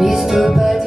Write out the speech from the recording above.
These to bad